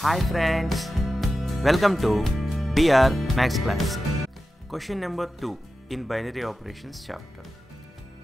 Hi friends, welcome to BR Maths Class. Question number 2 in binary operations chapter.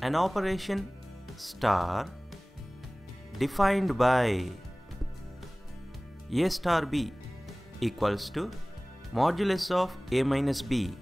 An operation star defined by a star b equals to modulus of a minus b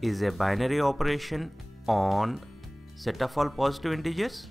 is a binary operation on set of all positive integers?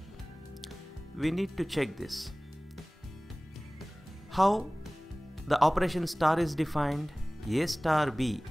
We need to check this. How the operation star is defined? A star b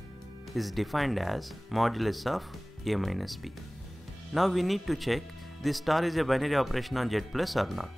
is defined as modulus of a minus b. Now we need to check this star is a binary operation on z plus or not.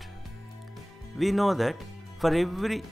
We know that for every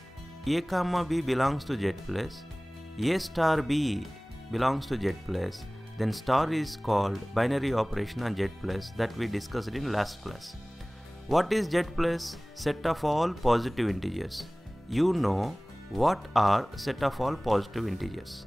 a comma b belongs to z plus, a star b belongs to z plus, then star is called binary operation on z plus that we discussed in last class. What is z plus? Set of all positive integers. You know what are set of all positive integers.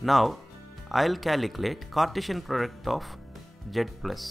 Now I'll calculate Cartesian product of z plus.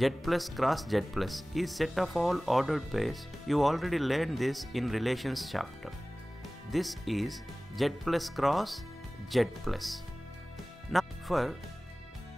z plus cross z plus is set of all ordered pairs. You already learned this in relations chapter. This is z plus cross z plus. Now for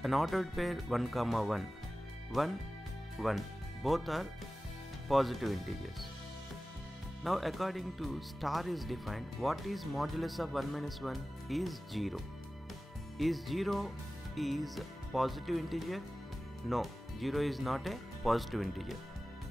an ordered pair 1 comma 1 1 1 both are positive integers. Now according to star is defined what is modulus of 1 minus 1 is 0. Is 0 is positive integer? No, 0 is not a positive integer.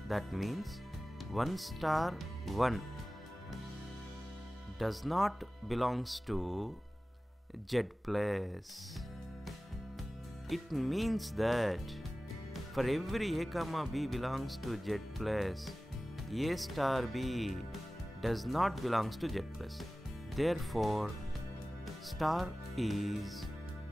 That means 1 star 1 does not belongs to z plus. It means that for every a comma b belongs to z plus, a star b does not belongs to z plus. Therefore, star is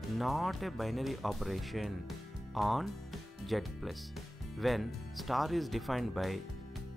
not a binary operation on z plus when star is defined by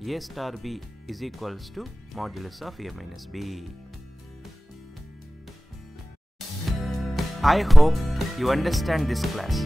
a star b is equals to modulus of a minus b. I hope you understand this class.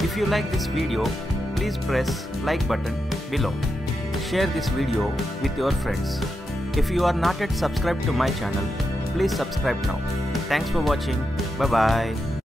If you like this video, please press like button below. Share this video with your friends. If you are not yet subscribed to my channel, please subscribe now. Thanks for watching. Bye bye.